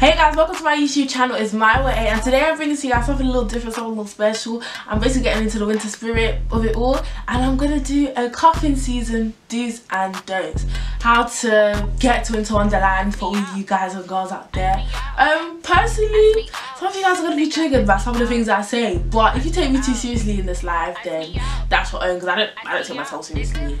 Hey guys, welcome to my YouTube channel. It's Mayowa and today I'm bringing to you guys something a little different, something a little special. I'm basically getting into the winter spirit of it all and I'm going to do a cuffing season do's and don'ts. How to get to Winter Wonderland for all you guys and girls out there. Um, Personally, some of you guys are going to be triggered by some of the things I say but if you take me too seriously in this live then that's your own because I don't, I don't take myself seriously.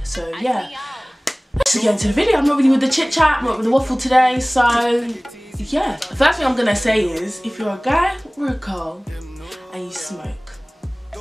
So yeah. Let's get into the video. I'm not really with the chit chat, I'm not with the waffle today so yeah, the first thing I'm gonna say is if you're a guy or a girl and you smoke,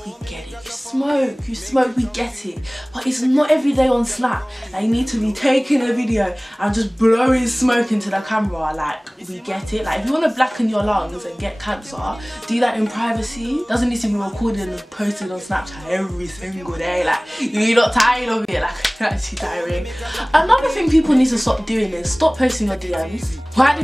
we get it. You smoke, you smoke, we get it. But it's not every day on Snap that you need to be taking a video and just blowing smoke into the camera. Like, we get it. Like, if you want to blacken your lungs and get cancer, do that in privacy. Doesn't need to be recorded and posted on Snapchat every single day. Like, you're not tired of it. Like, it's actually tiring. Another thing people need to stop doing is stop posting your DMs. Why do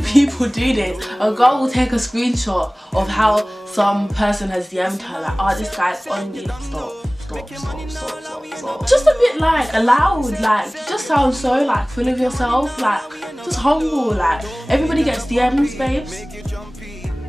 people do this? A girl will take a screenshot of how some person has DM'd her like, oh, this guy's on me. Stop, stop, stop, stop, stop, stop. Just a bit like loud, like just sound so like full of yourself, like just humble, like everybody gets DMs, babes.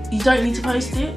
You don't need to post it.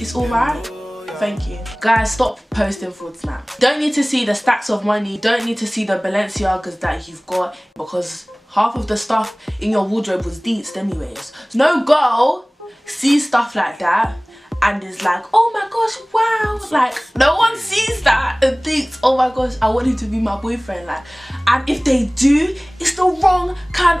It's alright. Thank you. Guys, stop posting fraud snap. Don't need to see the stacks of money. Don't need to see the Balenciagas that you've got because half of the stuff in your wardrobe was deets anyways. No girl sees stuff like that and is like oh my gosh wow. Like no one sees that and thinks oh my gosh I want him to be my boyfriend. Like and if they do it's the wrong kind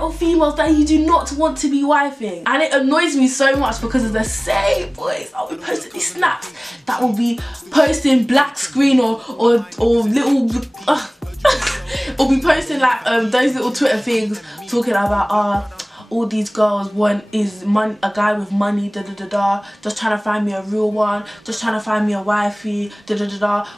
of females that you do not want to be wifing. And it annoys me so much because of the same boys I'll be posting these snaps that will be posting black screen or or, or little uh, or be posting like um, those little Twitter things talking about uh all these girls want is money a guy with money da da da da just trying to find me a real one just trying to find me a wifey da da da da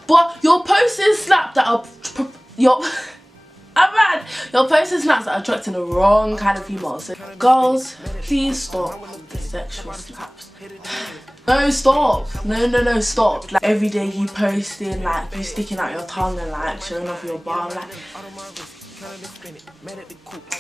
but you're posting snaps that are you're I'm mad. You're posting snaps that are attracting the wrong kind of females. So girls, please stop the sexual snaps. No, stop. No, no, no, stop. Like every day you posting, like you sticking out your tongue and like showing off your bum, like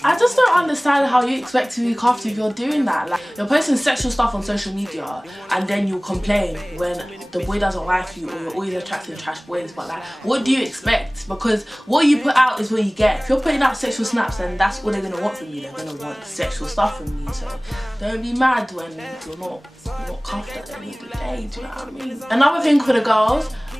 I just don't understand how you expect to be cuffed if you're doing that. Like you're posting sexual stuff on social media and then you complain when the boy doesn't like you or you're always attracting trash boys. But like, what do you expect? Because what you put out is what you get. If you're putting out sexual snaps, then that's what they're gonna want from you. They're gonna want sexual stuff from you. So don't be mad when you're not you're not cuffed at the end of the day. Do you know what I mean? Another thing for the girls,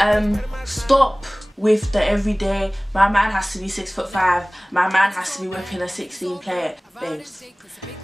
um, stop with the everyday my man has to be six foot five my man has to be whipping a 16 plate, babes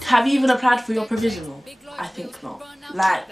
have you even applied for your provisional i think not like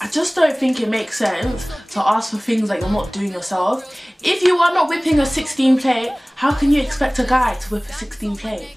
I just don't think it makes sense to ask for things that you're not doing yourself. If you are not whipping a 16 plate, how can you expect a guy to whip a 16 plate?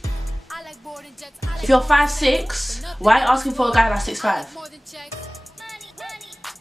If you're 5'6", why are you asking for a guy that's 6'5"?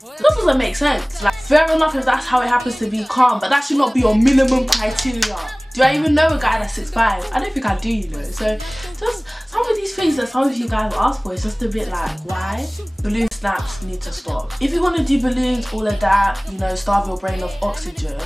That doesn't make sense. Like, fair enough if that's how it happens to be calm, but that should not be your minimum criteria. Do I even know a guy that's 6'5"? I don't think I do, you know. So, just some of these things that some of you guys ask for is just a bit like, why? Balloon snaps need to stop. If you want to do balloons, all of that, you know, starve your brain of oxygen,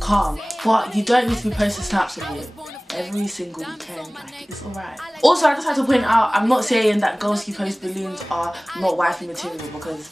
calm. But you don't need to be posting snaps of it every single weekend. Like, it's alright. Also, I just have to point out, I'm not saying that girls who post balloons are not wifey material because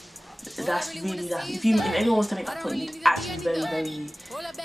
that's really that. If you if anyone wants to make that point it's actually very very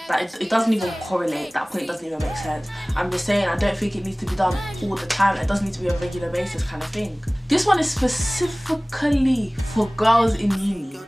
that it, it, doesn't even correlate. That point doesn't even make sense. I'm just saying i don't think it needs to be done all the time. It doesn't need to be a regular basis kind of thing. This one is specifically for girls in uni.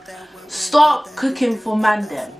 Stop cooking for man them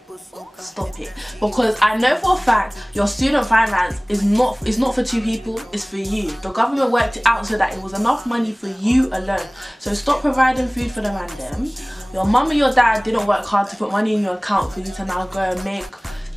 stop it. Because I know for a fact your student finance is not is not for two people it's for you. The government worked it out so that it was enough money for you alone. So stop providing food for the random. Your mum and your dad didn't work hard to put money in your account for you to now go and make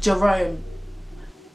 Jerome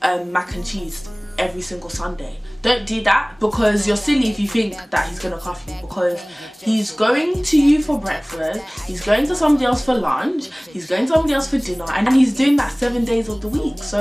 um, mac and cheese every single Sunday. Don't do that because you're silly if you think that he's gonna cuff you because he's going to you for breakfast, he's going to somebody else for lunch, he's going to somebody else for dinner and he's doing that seven days of the week. So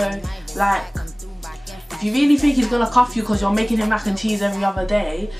like if you really think he's gonna cuff you because you're making him mac and cheese every other day,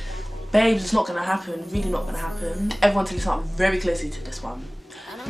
babes it's not gonna happen, really not gonna happen. Everyone to listen up very closely to this one.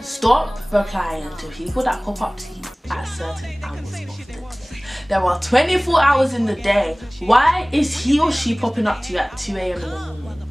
Stop replying to people that pop up to you at certain hours of the day. There are 24 hours in the day. Why is he or she popping up to you at 2 a.m. in the morning?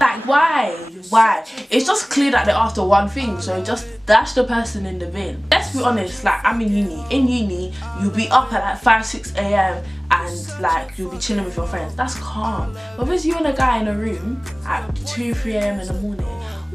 Like why? Why? It's just clear that they're after one thing, so just dash the person in the bin. Let's be honest, like I'm in uni. In uni, you'll be up at like 5, 6 a.m. and like you'll be chilling with your friends. That's calm. But if you and a guy in a room at 2, 3 a.m. in the morning,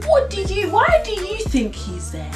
what do you, why do you think he's there?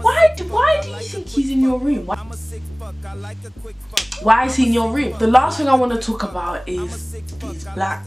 Why do, why do you think he's in your room? Why, why is he in your room? The last thing I want to talk about is these black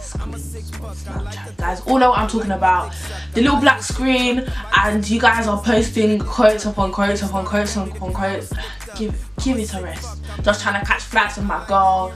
screens Snapchat. Guys, all know what I'm talking about. The little black screen and you guys are posting quotes upon quotes upon quotes upon quotes. Give, give it a rest. Just trying to catch flags with my girl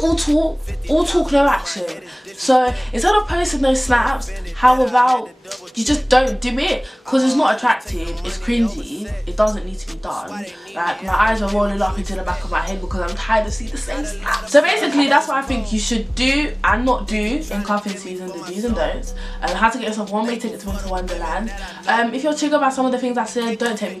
all talk, all talk, no action. So instead of posting those snaps, how about you just don't do it? Because it's not attractive, it's cringy, it doesn't need to be done. Like my eyes are rolling up into the back of my head because I'm tired of seeing the same snap. So basically that's what I think you should do and not do in cuffing season, the do's and don'ts. And how to get yourself one way ticket to Winter Wonderland. Um, if you're triggered by some of the things I said, don't take me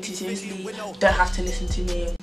too seriously. Don't have to listen to me.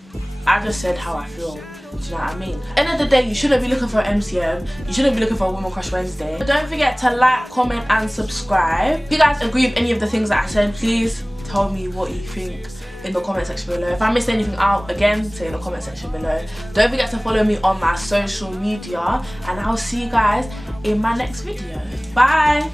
I just said how I feel. Do you know what I mean? End of the day, you shouldn't be looking for MCM. You shouldn't be looking for a Woman Crush Wednesday. But don't forget to like, comment and subscribe. If you guys agree with any of the things that I said, please tell me what you think in the comment section below. If I missed anything out, again, say in the comment section below. Don't forget to follow me on my social media and I'll see you guys in my next video. Bye!